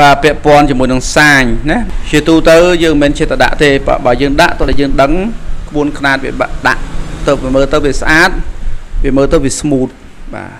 បាទពាក់ព័ន្ធជាមួយនឹងសាញណាជាទូទៅយើងមិនមែនចេះតែដាក់ទេបើយើងដាក់ទៅតែយើងដឹងក្បួនខ្នាតវាដាក់ទៅមើលទៅវាស្អាតវាមើលទៅវា smooth បាទ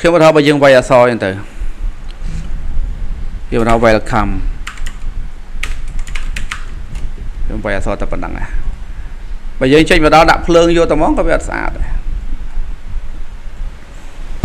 ខ្ញុំឧទាហរណ៍បើយើងវាយអក្សរហ្នឹងទៅយើងឧទាហរណ៍ welcome ខ្ញុំវាយអក្សរតែប៉ុណ្ណឹងណាបើយើងចេញមកដល់ដាក់ភ្លើងយកតែហ្មងក៏វាអត់ស្អាតដែរ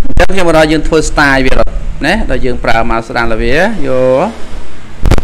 អញ្ចឹងខ្ញុំឧទាហរណ៍យើងធ្វើ style វារត់ ណាដល់យើងប្រើមកស្ដានលាវាយក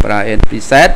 ប្រើ n preset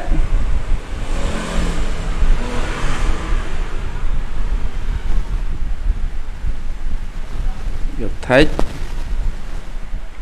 យក text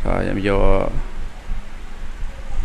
ក៏ខ្ញុំយក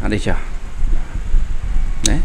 អានេះចុះណា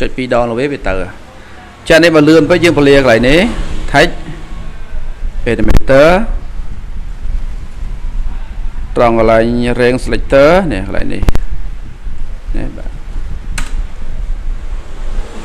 ចុចពីរដងលើវាទៅចានេះបើលឿនពេកយើងពលាកន្លែងនេះ text parameter ត្រង់កន្លែង range selector នេះកន្លែងនេះនេះបាទ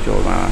ចូលមក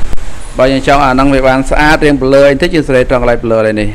បើយើងចង់អាហ្នឹងវាបានស្អាតរៀង blur បន្តិចយើងសេរីត្រង់កន្លែង blur នេះ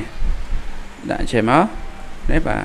ដាក់ចេញមកនេះបាទ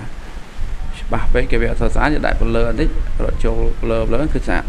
ច្បាស់ពេកគេវាអត់ស្អាតយើងដាក់ blur បន្តិចរត់ចូល blur blur គឺស្អាត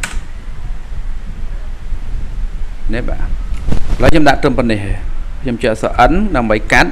នេះបាទឥឡូវខ្ញុំដាក់ត្រឹមប៉ុណ្នេះខ្ញុំជិះអក្សរ n ដើម្បីកាត់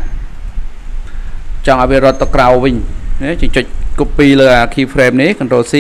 ចង់ឲ្យវារត់ទៅក្រៅវិញណាចុច copy លើអា key frame នេះ control C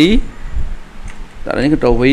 ដាក់នេះ control V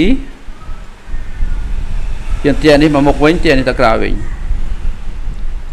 យើងទានេះមកមុខវិញទានេះទៅក្រោយវិញ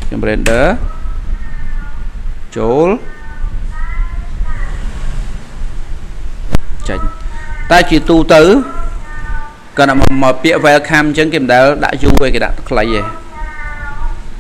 ខ្ញុំ render ចូលចាញ់តែជាទូទៅគាត់មកពាក្យ welcome អញ្ចឹងគេមិនដែលដាក់យូរទេគេដាក់ខ្លីទេ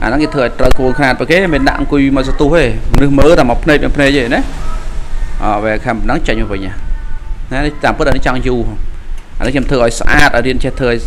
អាហ្នឹងគេធ្វើឲ្យត្រូវគួរខ្នាតបើគេមិនដាក់អង្គុយមកសទុះទេមនុស្សមើលតែមកភ្នែកភ្នែកទេណាអឺ welcome ហ្នឹងចេញមកវិញណាតាមពិតអានេះចង់យូរអានេះខ្ញុំធ្វើឲ្យស្អាតឲ្យរៀនចេះធ្វើឲ្យ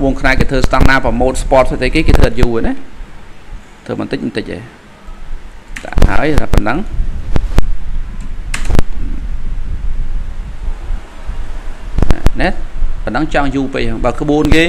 គួងខ្នាតគេធ្វើ standard promote sport ស្អីគេគេធ្វើយូរណាធ្វើបន្តិចបន្តិចឯងដាក់ហើយតែប៉ុណ្ណឹងណាប៉ុណ្ណឹងចង់យូរពេកបើក្បួនគេ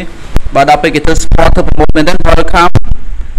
បើដល់ពេលគេធ្វើ sport ធ្វើ promote មែនទេ welcome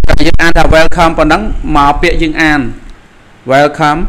តែយើងអានថា welcome ប៉ុណ្ណឹងមកពាក្យយើងអាន welcome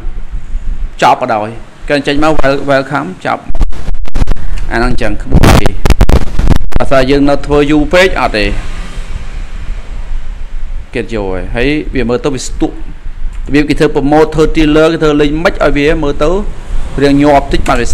ចប់បដ ாய் គេចេញមក welcome ចប់អាហ្នឹងចឹងក្បួនគេបើថាយើងនៅធ្វើយូរពេកអត់ទេគេយកហើយវាមើលទៅវាស្ទុករបៀបគេធ្វើប្រម៉ូទធ្វើ dealer គេធ្វើលេងមិនឲ្យវាមើលទៅរៀងញាប់តិចបាត់វា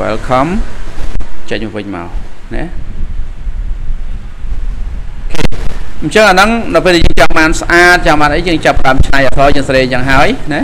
welcome ចេញមកវិញមកណា អញ្ចឹងអាហ្នឹងនៅពេលយើងចង់បានស្អាតចង់បានអីយើងចាប់តាមឆ្នៃអក្សរយើងស្រេអញ្ចឹងហើយណា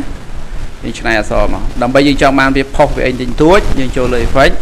យើងឆ្នៃអក្សរមកដើម្បីយើងចង់បានវាផុសវាអីតិចតួចយើងចូលលើ effect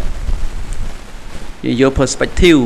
យើងយក perspective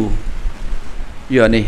យកនេះ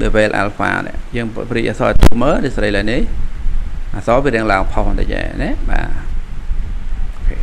bevel alpha នេះយើងព្រីអក្សរទូមើលនេះស្រីឡើយនេះអក្សរវារៀងឡើងផុសបន្តិចណាបាទអូខេ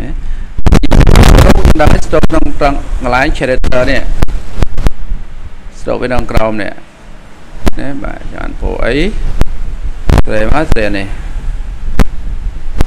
ណាដល់ស្តុកក្នុងត្រង់កន្លែង character នេះ ស្រុកវានៅក្រោមនេះណាបាទចាំពោអីស្រីមកស្រីនេះ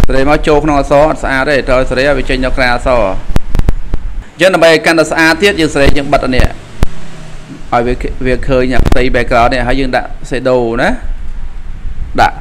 ស្រីមកចូលក្នុងអសអត់ស្អាតទេត្រូវស្រីឲ្យវាចេញនៅក្រៅអសអញ្ចឹងដើម្បីឲ្យកាន់តែស្អាតទៀតយើងស្រីយើងបិទអានេះឲ្យវាវាឃើញផ្ទៃ background នេះហើយយើងដាក់ shadow ណាដាក់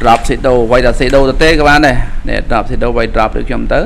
drop shadow ໄວដាក់ shadow ទៅទេក៏បានដែរនេះ drop shadow ໄວ drop ដូចខ្ញុំទៅ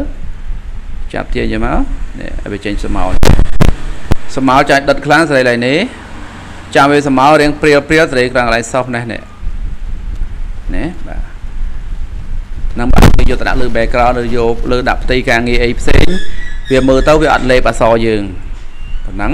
ចាប់ទាញយកមកនេះឲ្យវាចេញស្មោ សមោចាញ់ដិតខ្លាំងស្រីឡើយនេះចាំវាសមោរៀងព្រាលព្រាលស្រីខ្លាំងកន្លែងសោះនេះនេះនេះបាទនឹងបាទវាយកទៅដាក់លើ background ឬយកលើដាក់ផ្ទៃការងារអីផ្សេងវាមើលទៅវាអត់លេបអក្សរយើងប៉ុណ្ណឹង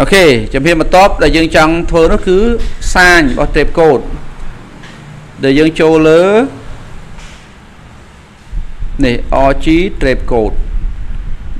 អូខេជំរាបបន្ទាប់ដែលយើងចង់ធ្វើនោះគឺសាញរបស់ tape code ដែលយើងចូលលើនេះ RG tape code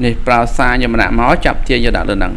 នេះប្រើសារយមណៈមកចាប់ទាញយកដាក់លើហ្នឹង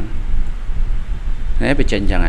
នេះពេលចេញអញ្ចឹង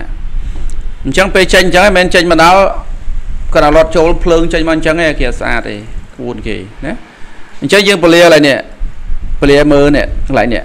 អញ្ចឹងពេលចេញអញ្ចឹងមិនមែនចេញមកដល់គាត់ឲ្យលត់ចូលភ្លើងចេញមកអញ្ចឹងឯងគេស្អាតទេក្បួនគេណាអញ្ចឹងយើងពលាកន្លែងនេះពលាមើលនេះកន្លែងនេះ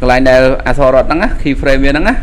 កន្លែងដែលអសរត់ហ្នឹងណា key frame វាហ្នឹងណា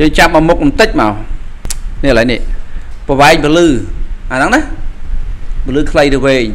យើងចាប់មកមុខបន្តិចមកនេះកន្លែងនេះប្រវែងពលឺអាហ្នឹងណាពលឺខ្លីទៅវែង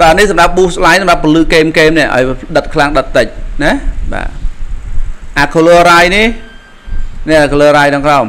បាទនេះសម្រាប់ boost line សម្រាប់ពលឺហ្គេមហ្គេមនេះឲ្យដិតខ្លាំងដិតតិចណាបាទអា color line នេះនេះ color line ខាងក្រោម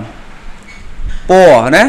ពណ៌ណា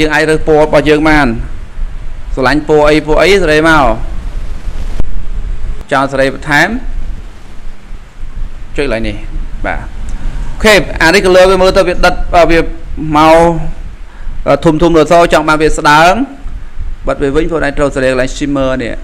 យើងអាចរើសពណ៌របស់យើងបានស្រឡាញ់ពណ៌អីពណ៌អីស្រីមកចង់សេរីបន្ថែមចុចឡើងនេះបាទអូខេអានេះ color វាមើលទៅវាដិតវាមកធំធំដល់សចង់បានវាស្ដើង បាត់វាវិញពួកឯងត្រូវសេរីកន្លែង shimmer នេះ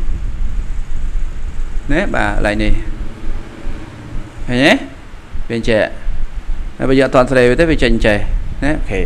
ណាបាទកន្លែងនេះឃើញទេវាចេះហើយបើយកអត់តសេរីទេវាចេញចេះណាអូខេ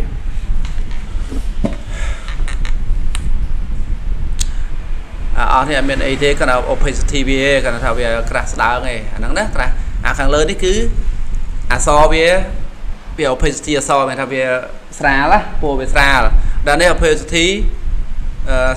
អស់នេះអត់មានអីទេគាត់ថា opacity វាគាត់ថាវាក្រាស់ស្ដើងឯងអាហ្នឹងណាក្រាស់អាខាងលើនេះគឺអសវាវា opacity អសមានថាវាស្រាលណាពណ៌វាស្រាលដល់នេះ opacity អឺ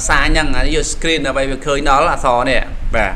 សាញហ្នឹងអានេះយក screen ដើម្បីវាឃើញដល់អសនេះបាទ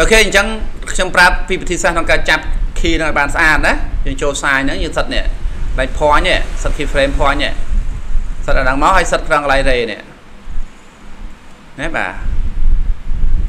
អូខេអញ្ចឹងខ្ញុំប្រាប់ពីវិធីសាស្ត្រក្នុងការចាប់ key ហ្នឹងឲ្យបានស្អាតណាយើងចូលសាយហ្នឹងយើងសិតនេះដៃ point នេះសិត key frame point នេះសិតអាហ្នឹងមកហើយសិតត្រង់កន្លែង ray នេះណាបាទ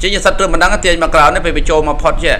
ជាយើងសិតត្រឹមប៉ុណ្ណឹងទាញមកក្រោយនេះពេលបញ្ចូលមកផុតចេះ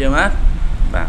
យល់មកបាទ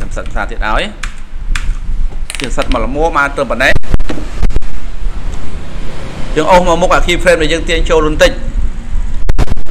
ចាំសិតផ្សារទៀតឲ្យយើងសិតមកលមួមកត្រឹមប៉ុណ្ណេះ យើងអស់មកមុខអា key frame ដែលយើងទាញចូលបន្តិច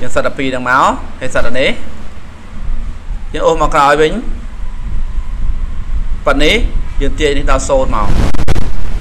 យើងសិតដល់2ហ្នឹងមកហើយសិតដល់នេះយើងអស់មកក្រោយវិញប៉ុណ្នេះយើងទាញនេះដល់0មក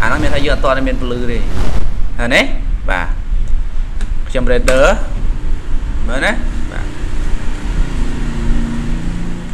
អាហ្នឹងមានថាយើងអត់តតែមានពលឺទេហើយណាបាទខ្ញុំ render មើលណាបាទ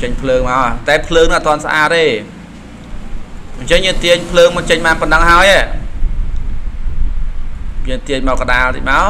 ចេញភ្លើងមកតែភ្លើងនោះអត់ទាន់ស្អាតទេអញ្ចឹងយើងទាញភ្លើងមកចេញមកប៉ុណ្ណឹងហើយ យើងទាញមកកដាលតិចមក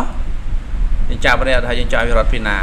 យើងចាប់នេះអត់ថាយើងចោលវារត់ពីណា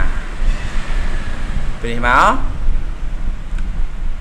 ពីនេះមក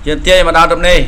យើងទាញមកដល់ត្រឹមនេះ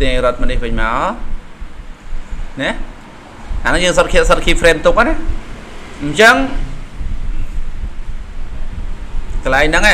ទាញរត់មកនេះវិញមកណាអានោះយើងសិតខៀសិត key frame ទុកណាអញ្ចឹងកន្លែងហ្នឹង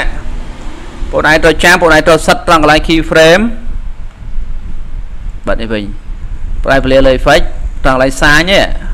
បងឯងត្រូវចាំបងឯងត្រូវសិតត្រង់កន្លែង key frame បាត់នេះវិញប្រែពលាលើ effect ត្រង់កន្លែងសាញនេះត្រូវសិតត្រង់កន្លែងអា ray លេខនេះចុចកន្លែងហ្នឹង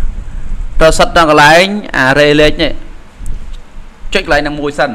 មួយសិន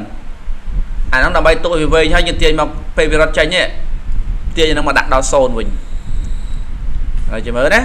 អាហ្នឹងដើម្បីទុកវាវែងហើយយើងទាញមកពេលវារត់ចេញនេះទាញហ្នឹងមកដាក់ដល់0វិញហើយចាំមើលណា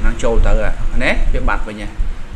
ហ្នឹងចូលទៅណាវាបាត់វិញណា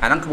អាហ្នឹងក្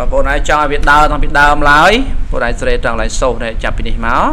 បួនគេធ្វើអញ្ចឹងបានស្អាតណាបាទចូលខ្ញុំចេញផុតឲ្យណាបាទបងប្អូនឯងចង់ឲ្យវាដើរតាំងពីដើមឡើយបងឯងស្រេត្រង់ឡើយសូសនេះចាប់ពីនេះមក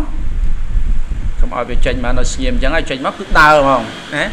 កុំឲ្យវាចេញមកនៅស្ងៀមអញ្ចឹងឲ្យចេញមកគឺដើរហ្មងណា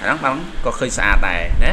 អាហ្នឹងបងក៏ឃើញស្អាតដែរណា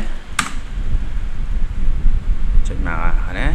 ចេញមកណា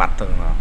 បាត់ទៅហ្មង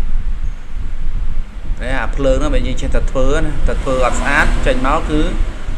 តែអាភ្លើងហ្នឹងបើយើងចេះតែធ្វើណាតែធ្វើអត់ស្អាតចេញមកគឺ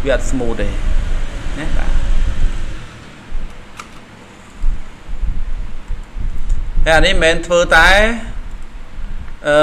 វាអត់ smooth ទេណាបាទ តែអានេះមិនមែនធ្វើតែអឺ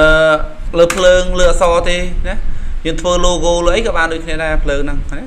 លើភ្លើងលើអសទេណាយើងធ្វើ logo លើអីក៏បានដូចគ្នាដែរភ្លើងហ្នឹងណា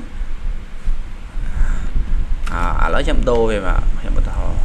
អាឥឡូវខ្ញុំដូរវាមកខ្ញុំឧទាហរណ៍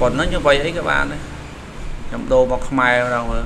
ប៉ុណ្ណឹងខ្ញុំវាយអីក៏បានដែរខ្ញុំដូរមកខ្មែរម្ដងមើល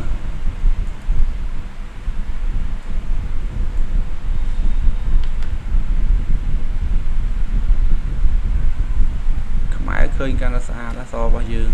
ខ្មែរ ឃើញកាន់តែស្អាតណាសរបស់យើង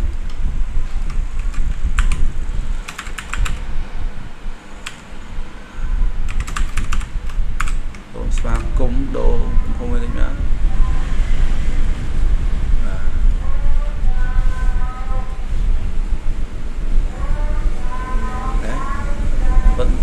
សូមស្វាគមន៍ដូរកំពុងវិញណា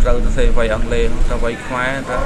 ត្រូវទៅសេវ័យអង់គ្លេសទៅវ័យខ្មែរទៅ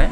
ណា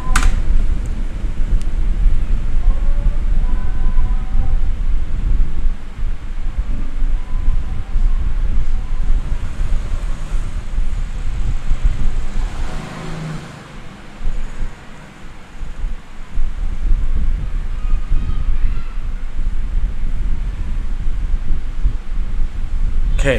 ខេ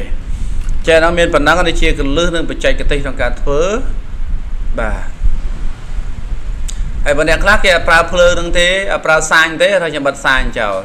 ចេះដល់មានប៉ុណ្ណឹងនេះជាកលឹះនិងបច្ចេកទេសក្នុងការធ្វើបាទហើយបើអ្នកខ្លះគេអត់ប្រើភ្លើងនឹងទេអត់ប្រើសាញទេថាខ្ញុំបិទសាញចោល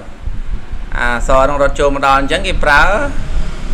អាសនឹងរត់ចូលមកដល់អញ្ចឹងគេប្រើ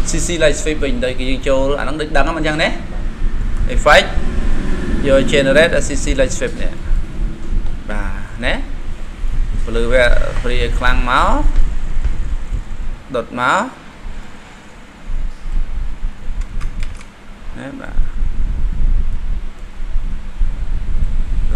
CC light sweep វិញទៅគេយើងចូលអាហ្នឹងដូចដឹងហ្នឹងអញ្ចឹងណា effect យក generate CC light sweep នេះបាទណាពលឺវាព្រីឲ្យខ្លាំងមកដុតមក ណែបាទ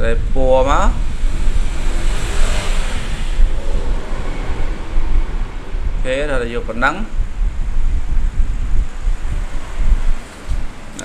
តែពណ៌មកអូខេដល់យកប៉ុណ្ណឹង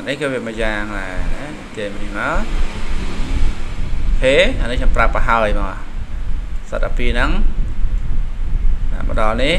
នេះគឺវាមួយយ៉ាងដែរណាគេនេះមកហេអានេះខ្ញុំប្រាប់ទៅហើយមកសត្វអាពីរហ្នឹងមកដល់នេះ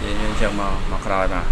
យើងចឹងមកមកក្រោយមក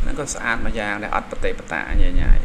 ហ្នឹង ក៏ស្អាតមួយយ៉ាងដែរអត់ប្រតិបតាញញ៉ាយ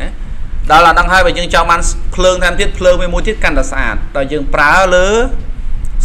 ណាដល់អាហ្នឹងហើយបើយើងចង់បានភ្លើងថែមទៀតភ្លើងមួយទៀតកាន់តែស្អាតដល់យើងប្រើលើ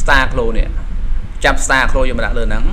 star glow នេះចាប់ star glow យើងមកដាក់លើហ្នឹង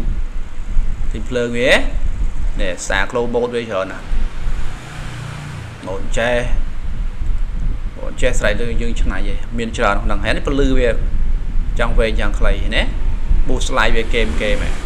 ទីភ្លើងវានេះ star glow mode វាច្រើនណាស់ mode ចេះ mode ចេះស្រ័យលើយើងឆ្នៃឯងមានច្រើនក្នុងហ្នឹងហើយនេះពលឺវាចង់វែងយ៉ាងខ្លីណា boost slide វាហ្គេមហ្គេមណា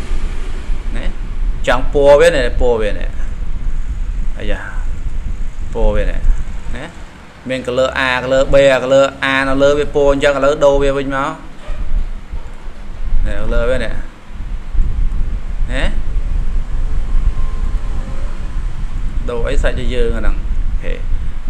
ចង់ពណ៌វានេះពណ៌វានេះអាយ៉ាពណ៌វានេះណាមាន color A color B color A នៅលើវាពណ៌អញ្ចឹងឥឡូវដូរវាវិញមកនេះ color វានេះណាដូរអីសាច់ទៅយើងហ្នឹងអូខេ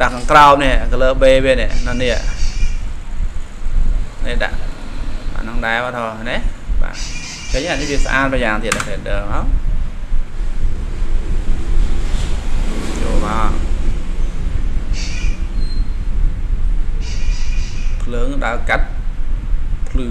ដាក់ខាងក្រោមនេះ color B វានេះនៅនេះនេះដាក់អាហ្នឹងដែរមកថោណាបាទឃើញអានេះវាស្អាតមួយយ៉ាងទៀតណា header មកចូលមក ភ្លើងដើរកាត់ភ្លឺ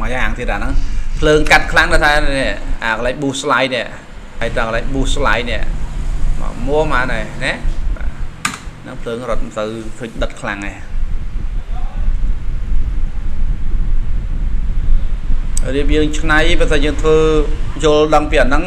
មួយយ៉ាងទៀតអាហ្នឹងភ្លើងកាត់ខ្លាំងដល់ថាអាកន្លែង boost slide នេះហើយដល់កន្លែង boost slide នេះមកមួមកនេះណាបាទហ្នឹងភ្លើងរត់មិនទៅឃើញដិតខ្លាំងទេរៀបយើងឆ្នៃបើតែយើងធ្វើយល់ដឹងពីអាហ្នឹង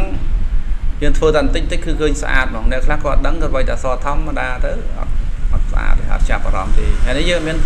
យើងធ្វើតែបន្តិចតិចគឺឃើញស្អាតហ្មងអ្នកខ្លះក៏អត់ដឹងក៏បីតែសធម្មតាទៅអត់អត់ស្អាតទេអត់ចាប់អារម្មណ៍ទេហើយនេះយើងមាន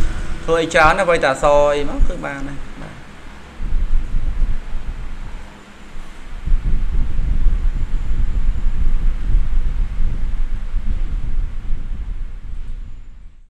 ធ្វើអីច្រើនណាស់បីតែសអីមកគឺបានដែរ